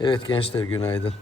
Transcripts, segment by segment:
Evet gençler günaydın.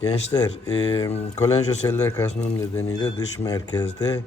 Gençler, e, kolenjo seller karsinomu nedeniyle dış merkezde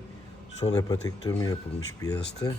sol hepatektomi yapılmış bir hasta.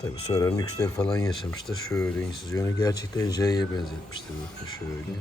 Tabi sonra nüksler falan yaşamıştır. Şöyle insizyonu gerçekten J'ye benzetmiştir. Bakın şöyle.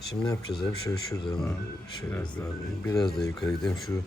Şimdi ne yapacağız abi? Şöyle şuradan şöyle biraz daha biraz, biraz da yukarı gidelim. Şu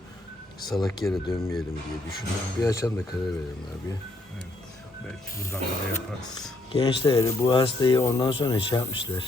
salak yere dönmeyelim diye düşündüm. Bir açalım da karar verelim abi. Evet. Belki buradan da yaparız. Gençler bu hastayı ondan sonra şey yapmışlar.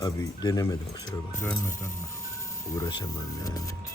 Abi dönemedim kusura bakma. Dönme dönme. Uğraşamam yani.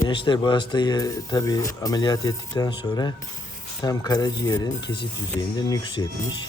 Gençler bu hastayı tabi ameliyat ettikten sonra tam karaciğerin kesit yüzeyinde nüks etmiş.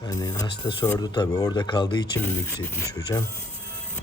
Hani hasta sordu tabi orada kaldığı için mi nüks etmiş hocam?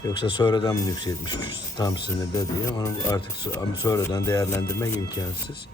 Yoksa sonradan mı nüks etmiş tam sınırda diye. Onu artık sonradan değerlendirmek imkansız.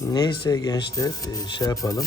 Neyse gençler e, şey yapalım.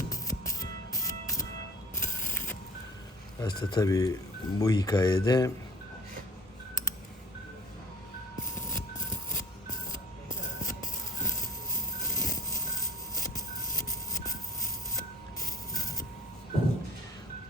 Hasta tabi bu hikayede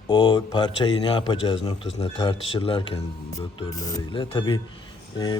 o parçayı ne yapacağız noktasında tartışırlarken doktorlarıyla tabi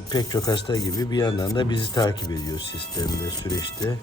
pek çok hasta gibi bir yandan da bizi takip ediyor sistemde süreçte.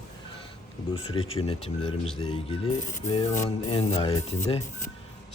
Bu süreç yönetimlerimizle ilgili ve onun en nihayetinde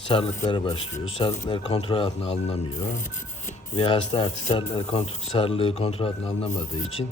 sarılıklara başlıyor. Sarılıklar kontrol altına alınamıyor ve hasta artık sarılıkları kontrol, sarılığı kontrol altına alınamadığı için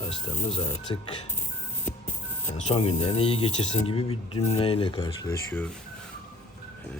hastamız artık yani son günlerini iyi geçirsin gibi bir cümleyle karşılaşıyor e,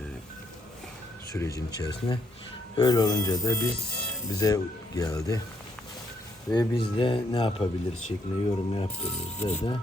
sürecin içerisinde. Öyle olunca da biz bize geldi. Ve biz de ne yapabiliriz şeklinde yorum yaptığımızda da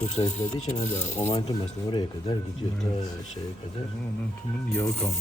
çok zayıfladığı için o da o momentum aslında oraya kadar gidiyor ta şeye kadar. Ama momentumun yağı kalmamış.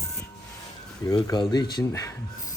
Yağı kaldığı için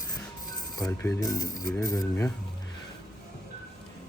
palpedium bile görünmüyor.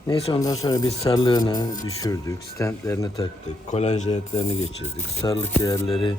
Neyse ondan sonra biz sarlığını düşürdük, stentlerini taktık, kolaj jelatlerini geçirdik, sarlık yerleri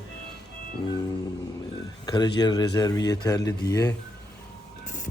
hmm, karaciğer rezervi yeterli diye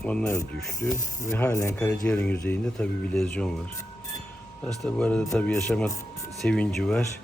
onlar düştü ve halen karaciğerin yüzeyinde tabii bir lezyon var. Hasta bu arada tabii yaşama sevinci var.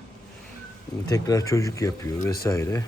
Tekrar çocuk yapıyor vesaire.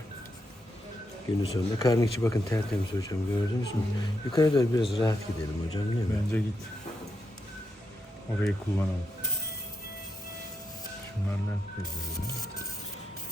Günün sonunda karnı içi bakın tertemiz hocam gördünüz mü? Yukarı doğru biraz rahat gidelim hocam değil mi? Bence git. Orayı kullanalım. Yapıyoruz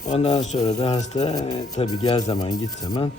öyle. Ondan sonra da hasta e, tabii gel zaman git zaman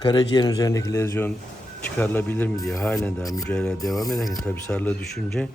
karaciğerin üzerindeki lezyon çıkarılabilir mi diye halen daha mücadele devam ederken tabii sarılığı düşünce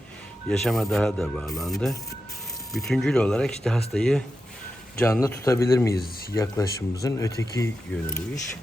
yaşama daha da bağlandı. Bütüncül olarak işte hastayı canlı tutabilir miyiz yaklaşımımızın öteki yönü iş.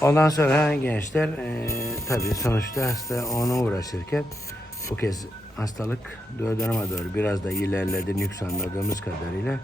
Ondan sonra gençler e, tabii sonuçta hasta ona uğraşırken bu kez hastalık duodenuma doğru biraz da ilerledi nüks kadarıyla.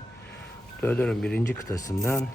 Duodenum birinci kıtasından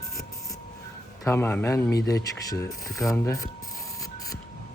tamamen mide çıkışı tıkandı.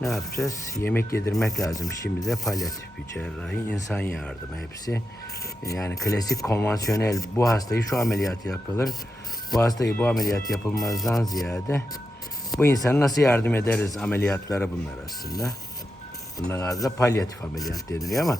Ne yapacağız? Yemek yedirmek lazım. Şimdi de palyatif bir cerrahi, insan yardımı hepsi. Yani klasik konvansiyonel bu hastayı şu ameliyat yapılır. Bu hastayı bu ameliyat yapılmazdan ziyade bu insana nasıl yardım ederiz ameliyatları bunlar aslında. Bunların adı da palyatif ameliyat deniliyor ama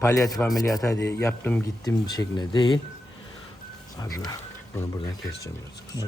palyatif ameliyat hadi yaptım gittim şeklinde değil. Abi bunu buradan keseceğim biraz.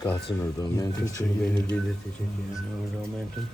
Kalsın orada momentum çünkü beni delirtecek yani orada momentum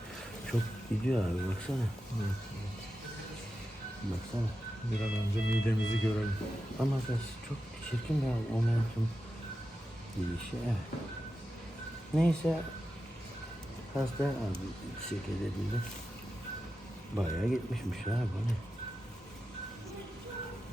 çok gidiyor abi baksana. Baksana. Bir an önce midemizi görelim. Ama da çok çirkin bir momentum gidişi. Evet. Neyse hasta abi şekil edildi. Bayağı gitmişmiş ha bu ne?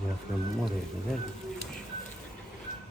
Diyaframım oraya kadar gitmişmiş.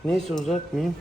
Neyse uzatmayayım.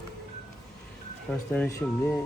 Hastanın şimdi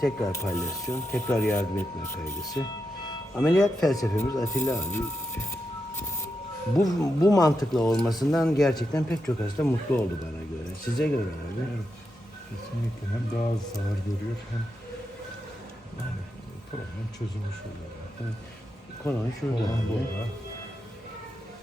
tekrar palyasyon, tekrar yardım etme kaygısı. Ameliyat felsefemiz Atilla abi bu, bu mantıkla olmasından gerçekten pek çok hasta mutlu oldu bana göre. Size göre abi. Evet. Kesinlikle hem daha az zarar görüyor hem problem çözülmüş oluyor. Kolon şurada Olan abi. burada.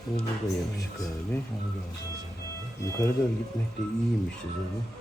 Bu burada yapışık abi. Onu biraz daha zararlı. Yukarı doğru gitmek de iyiymiş size bu.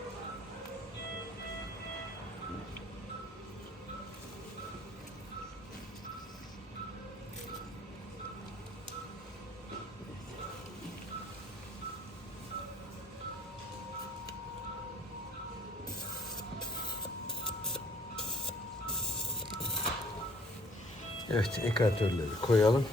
Evet ekartörleri koyalım.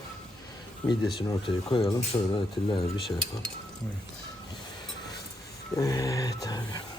Midesini ortaya koyalım. Sonra Atilla abi şey yapalım. Evet. Evet abi.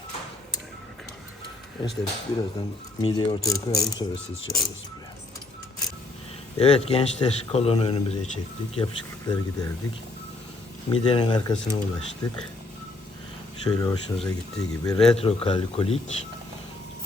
Gençler birazdan mideyi ortaya koyalım sonra siz çağırırız buraya. Evet gençler kolonu önümüze çektik. Yapışıklıkları giderdik. Midenin arkasına ulaştık. Şöyle hoşunuza gittiği gibi retrokalkolik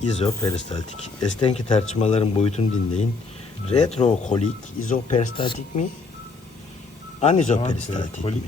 izoperistaltik. Estenki tartışmaların boyutunu dinleyin. Retrokolik izoperistaltik mi? Anizoperistaltik mi?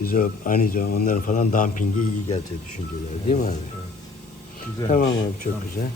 İzo, anizo onların falan dumpinge iyi gelecek düşünceler değil mi abi? Evet. Tamam abi çok güzel.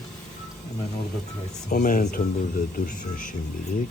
Hemen orada tıraşsın. Momentum burada dursun şimdilik.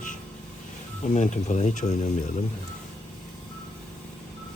Momentum falan hiç oynamayalım.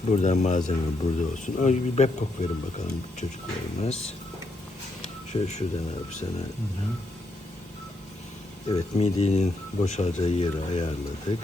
Buradan malzeme burada olsun. Önce bir Babcock verin bakalım çocuklarımız. Şöyle şuradan abi sana. Hı hı. Evet midenin boşalacağı yeri ayarladık.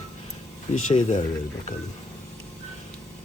Bir şey daha ver bakalım.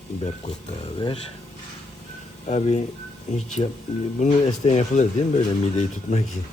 Babcock daha ver. Abi hiç yap, bunu esteyen yapılır değil mi böyle mideyi tutmak için?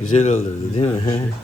Güzel olurdu değil mi?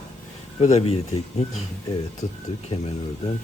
Bu da bir teknik. Evet tuttuk hemen oradan.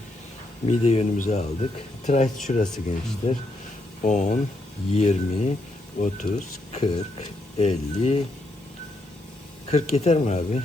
Mide yönümüze aldık. Tıraş şurası gençler. 10, 20, 30, 40, 50. 40 yeter mi abi?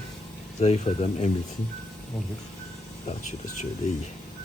Zayıf adam emilsin. Olur. Al şurası şöyle iyi.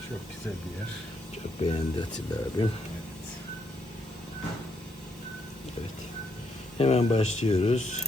Çok güzel bir yer. Çok beğendi Atilla abi. Evet. Evet. Hemen başlıyoruz.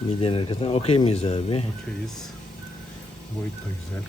Midenin arkasından. Okey miyiz abi? Okeyiz. Boyut da güzel.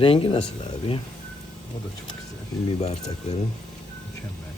Rengi nasıl abi? O da çok güzel. Mi bağırsakların? Mükemmel.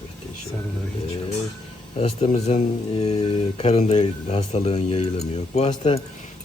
Evet, teşekkür Sarılığı hiç yok. Hastamızın e, karında hastalığın yayılımı yok. Bu hasta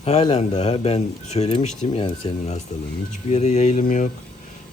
halen daha ben söylemiştim yani senin hastalığın hiçbir yere yayılımı yok.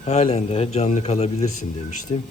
Halen daha canlı kalabilirsin demiştim.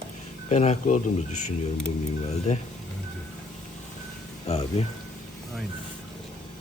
Ben haklı olduğumu düşünüyorum bu minvalde. Abi Aynen.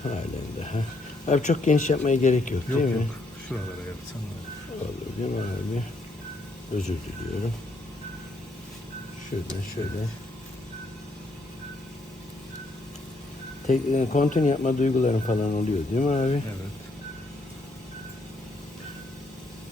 halen daha. Abi çok geniş yapmaya gerek yok, Yok değil yok. mi? Şuralara yapsan olur. Olur değil mi abi? Özür diliyorum. Şuradan şöyle. Tek, e, kontün yapma duyguların falan oluyor değil mi abi? Evet.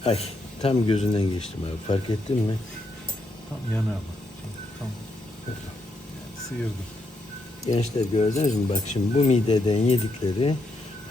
Ay tam gözünden geçtim abi fark ettin mi? Tam yana ama. Tam. Yani sıyırdım. Gençler gördünüz mü? Bak şimdi bu mideden yedikleri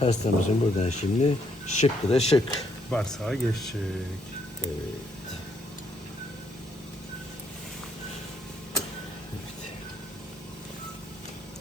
hastamızın buradan şimdi şıkkı da şık. Bağırsağa geçecek. Evet.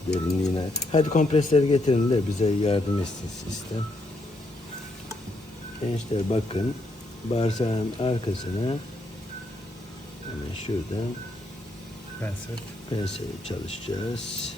Derinliğine. Hadi kompresleri getirin de bize yardım etsin sistem. Gençler bakın. Bağırsağın arkasına hemen şuradan Penset. penseyle çalışacağız.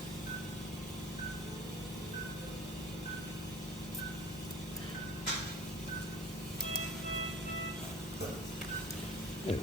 Evet.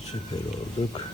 Süper olduk.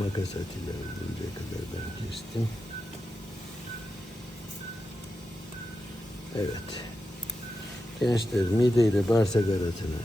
Makas atıyla buraya kadar ben kestim. Evet. Gençler mide ile bağırsak arasını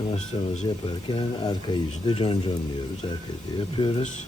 anastomoz yaparken arka yüzü de conconluyoruz. Arkada yapıyoruz.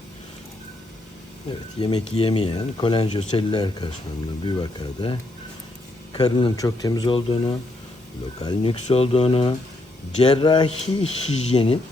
Evet, yemek yemeyen kolenjoselüler karsinomlu bir vakada karının çok temiz olduğunu, lokal nüks olduğunu, cerrahi hijyenin,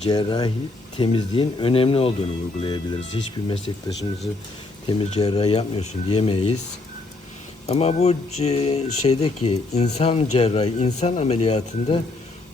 cerrahi temizliğin önemli olduğunu vurgulayabiliriz. Hiçbir meslektaşımızı temiz cerrahi yapmıyorsun diyemeyiz. Ama bu şeydeki insan cerrahi, insan ameliyatında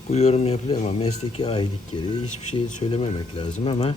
bu yorum yapılıyor ama mesleki ahilik gereği hiçbir şey söylememek lazım ama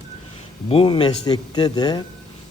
bu meslekte de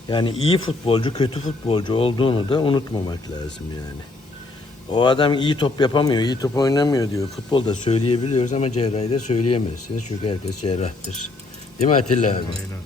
yani iyi futbolcu, kötü futbolcu olduğunu da unutmamak lazım yani. O adam iyi top yapamıyor, iyi top oynamıyor diyor. Futbolda söyleyebiliyoruz ama cerrahide söyleyemezsiniz çünkü herkes cerrahtır. Değil mi Atilla abi? Aynen.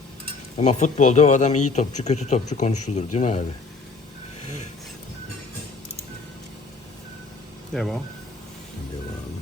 Ama futbolda o adam iyi topçu, kötü topçu konuşulur değil mi abi? Devam. Devam.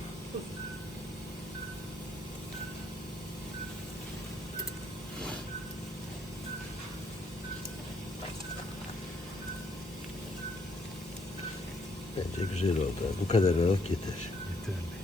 Bence güzel oldu. Bu kadar aralık yeter. Yeterli.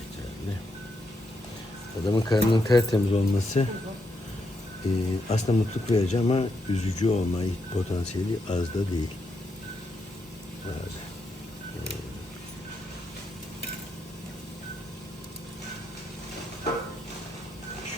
Yeterli. Adamın karnının tertemiz olması e, aslında mutluluk verici ama üzücü olma potansiyeli az da değil. Evet. E,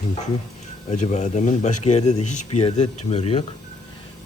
Çünkü acaba adamın başka yerde de hiçbir yerde tümörü yok.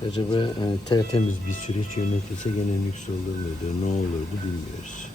Acaba e, tertemiz bir süreç yönetilse gene nüks olur muydu, ne olurdu bilmiyoruz.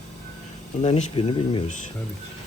Bunların hiçbirini bilmiyoruz. Tabii ki.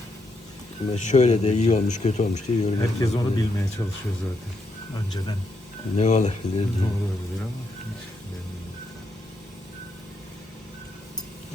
Ama şöyle de iyi olmuş, kötü olmuş diye yorum Herkes yapmak onu bilmeye çalışıyor zaten. Önceden. Ne olabilir. Doğru olabilir ama.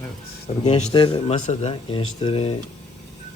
Evet. İşte gençler masada, gençlere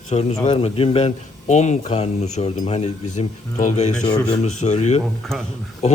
sorunuz var mı? Dün ben OM kanunu sordum. Hani bizim Tolga'yı meşhur. sorduğumuz soruyu. O kanun.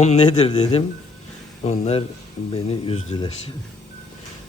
OM nedir dedim. Onlar beni üzdüler.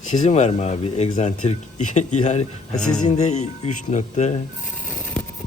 Sizin var mı abi egzantrik? yani ha, sizin de 3 nokta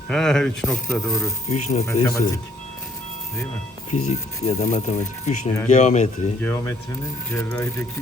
Ha, üç nokta doğru. 3 noktayı Matematik. sor. Değil mi? Fizik ya da matematik 3 nokta Yani- geometri. Geometrinin cerrahideki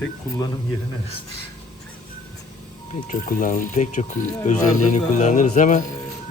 tek kullanım yeri neresidir? Pek çok kullan pek çok kul- özelliğini da- kullanırız ama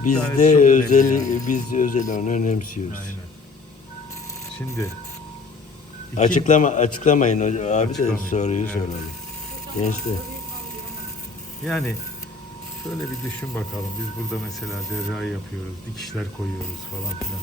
biz tanesi de çok önemli özel yani. biz özel onu önemsiyoruz. Aynen. Şimdi iki- Açıklama açıklamayın hocam. Abi de Açıklamayın. soruyu Evet. soralım. Gençler. Yani şöyle bir düşün bakalım. Biz burada mesela cerrahi yapıyoruz, dikişler koyuyoruz falan filan.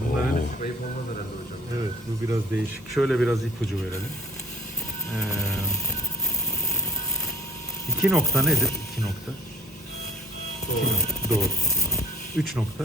Bunların Kayıp olmaz herhalde hocam. evet bu biraz değişik. Şöyle biraz ipucu verelim. Ee, iki nokta nedir? İki nokta. Doğru. İki nokta. Doğru. Üç nokta.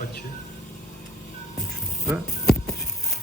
Açı. Üç nokta.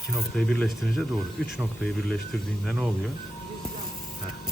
İki noktayı birleştirince doğru. Üç noktayı birleştirdiğinde ne oluyor?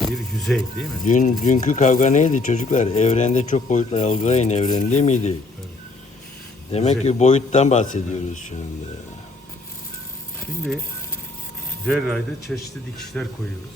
Bir yüzey değil mi? Dün dünkü kavga neydi çocuklar? Evrende çok boyutlu algılayın evren değil miydi? Demek Güzel. ki boyuttan bahsediyoruz şu anda. Şimdi cerrahide çeşitli dikişler koyuyoruz.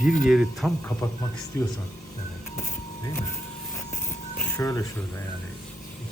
Bir yeri tam kapatmak istiyorsan değil mi? Şöyle şöyle yani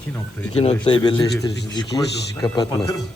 iki noktayı İki noktayı birleştirici bir birleştirici dikiş koyduğunda kapatmaz. kapatır mı?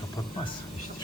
Kapatmaz.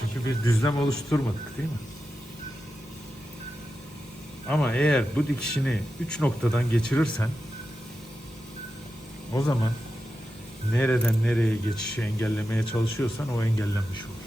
Çünkü bir düzlem oluşturmadık değil mi? Ama eğer bu dikişini üç noktadan geçirirsen o zaman nereden nereye geçişi engellemeye çalışıyorsan o engellenmiş olur.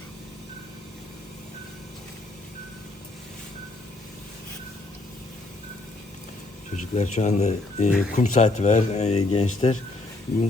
Çocuklar şu anda e, kum saati var e, gençler.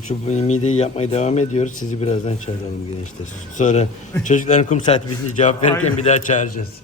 Şu mideyi yapmaya devam ediyoruz. Sizi birazdan çağıralım gençler. Sonra çocukların kum saati bitince cevap verirken Aynen. bir daha çağıracağız.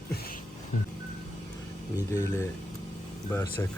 Mideyle bağırsak.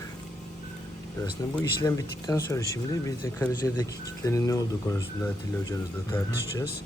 Aslında bu işlem bittikten sonra şimdi biz de karaciğerdeki kitlenin ne olduğu konusunda Atilla hocanızla tartışacağız.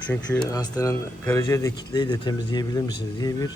Çünkü hastanın karaciğerdeki kitleyi de temizleyebilir misiniz diye bir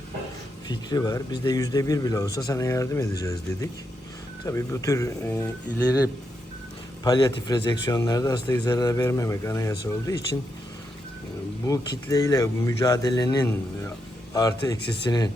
fikri var. Biz de yüzde bir bile olsa sana yardım edeceğiz dedik. Tabii bu tür e, ileri palyatif rezeksiyonlarda hastaya zarar vermemek anayasa olduğu için e, bu kitleyle mücadelenin e, artı eksisini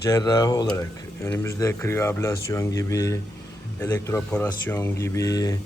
cerrahi olarak önümüzde kriyoablasyon gibi, elektroporasyon gibi,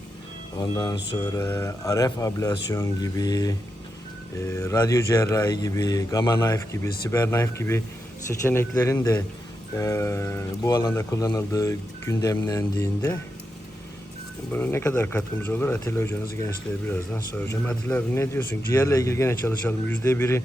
ondan sonra RF ablasyon gibi, e, radyo cerrahi gibi, gamma knife gibi, siber knife gibi seçeneklerin de e, bu alanda kullanıldığı gündemlendiğinde bunun ne kadar katkımız olur? Atilla hocanız gençlere birazdan soracağım. Atilla abi ne diyorsun? Ciğerle ilgili gene çalışalım. Yüzde biri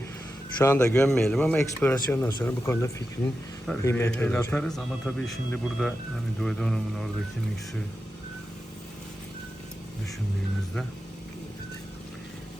şu anda gömmeyelim ama eksplorasyondan sonra bu konuda fikrin Tabii kıymetli el olacak. atarız ama tabii şimdi burada hani duodenum'un oradaki nüksü düşündüğümüzde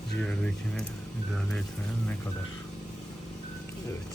ciğerdekini müdahale etmenin ne kadar Evet.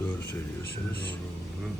Doğru söylüyorsunuz. doğru olduğu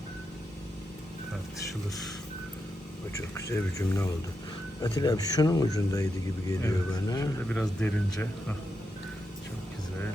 tartışılır. O çok güzel bir cümle oldu. Atilla abi şunun ucundaydı gibi geliyor Evet, bana. Şöyle biraz derince. Hah. Çok güzel.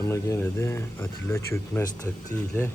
Ama gene de Atilla çökmez taktiğiyle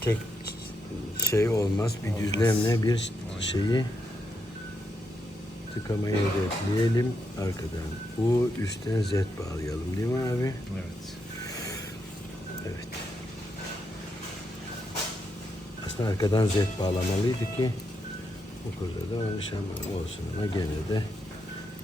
tek şey olmaz. Bir Olmaz. düzlemle bir şeyi tıkamayı hedefleyelim arkadan. U üstten Z bağlayalım değil mi abi? Evet. Evet. Aslında arkadan Z bağlamalıydı ki bu konuda da anlaşılma olsun ama gene de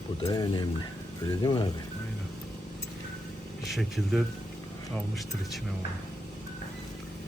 bu da önemli. Öyle değil mi abi? Aynen. Bir şekilde Almıştır içine onu.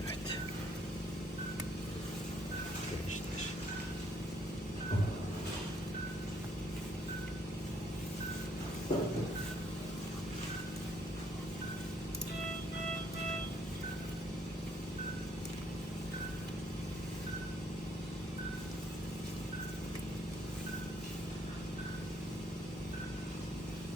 Evet.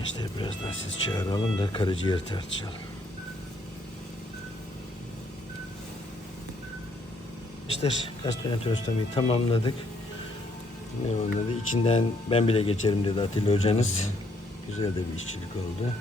Gençler birazdan siz çağıralım da karaciğer tartışalım. Gençler gastroenterostomiyi tamamladık. Ne olmadı? İçinden ben bile geçerim dedi Atilla hocanız. Güzel de bir işçilik oldu.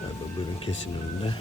Hadi buyurun kesin önünde.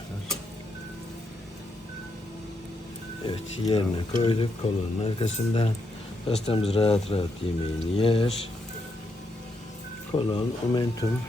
Evet yerine koyduk kolonun arkasında. Hastamız rahat rahat yemeğini yer. Kolon, omentum.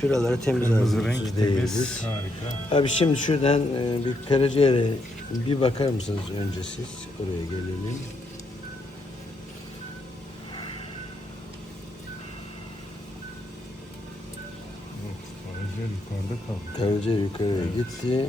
Şuraları temiz Kırmızı renk temiz. değiliz. Harika. Abi şimdi şuradan e, bir karaciğere bir bakar mısınız önce siz? Oraya gelelim. Karaciğer yukarıda kaldı. Karaciğer yukarıya gitti.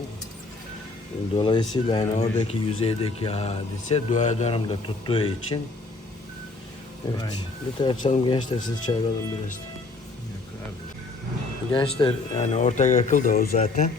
Dolayısıyla yani oradaki yüzeydeki hadise duodenumda tuttuğu için Evet. Aynen. Bir tartışalım gençler siz çağıralım biraz. Yok abi. Gençler yani ortak akıl da o zaten.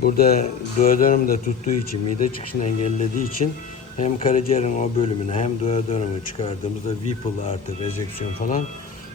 Burada duodenumda tuttuğu için, mide çıkışını engellediği için hem karaciğerin o bölümünü hem duodenumu çıkardığımızda Whipple artı rezeksiyon falan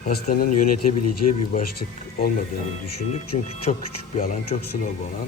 hastanın yönetebileceği bir başlık olmadığını düşündük. Çünkü çok küçük bir alan, çok slow alan.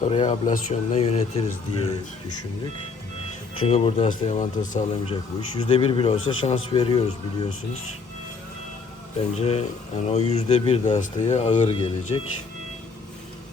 Oraya ablasyonla yönetiriz diye düşündük. Çünkü burada hastaya avantaj sağlamayacak bu iş. Yüzde bir bile olsa şans veriyoruz biliyorsunuz. Bence yani o yüzde bir de hastaya ağır gelecek.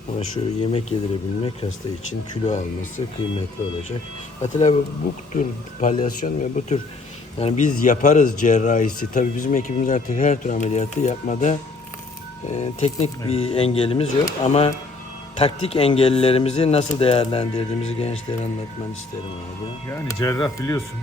Ama şu yemek yedirebilmek hasta için kilo alması kıymetli olacak. Atilla abi bu tür palyasyon ve bu tür yani biz yaparız cerrahisi. Tabii bizim ekibimiz artık her tür ameliyatı yapmada e, teknik bir engelimiz yok ama taktik engellerimizi nasıl değerlendirdiğimizi gençlere anlatmanı isterim abi. Yani cerrah biliyorsun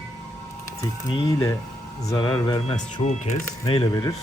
tekniğiyle zarar vermez çoğu kez. Neyle verir?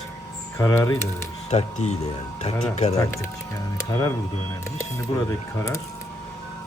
Kararıyla verir. Taktiğiyle yani. Taktik karar. Taktik. Yani karar burada önemli. Şimdi buradaki karar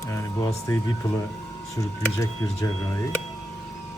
yani bu hastayı bir pıla sürükleyecek bir cerrahi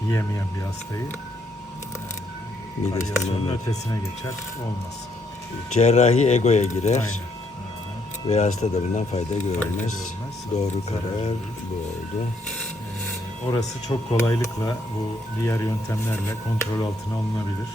yiyemeyen bir hastayı öte. ötesine geçer. Olmaz. Cerrahi egoya girer. Aynen. Ve hasta da bundan fayda görmez. görmez. Doğru karar bu oldu. Ee, orası çok kolaylıkla bu diğer yöntemlerle kontrol altına alınabilir.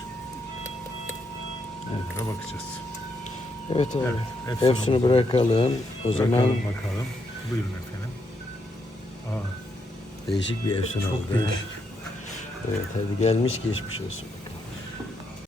Onlara bakacağız. Evet abi. Evet, Hepsini Efsun'umuzu bırakalım. O zaman Bakalım bakalım. Buyurun efendim. Aa, değişik bir efsun çok oldu. büyük. Evet hadi gelmiş geçmiş olsun.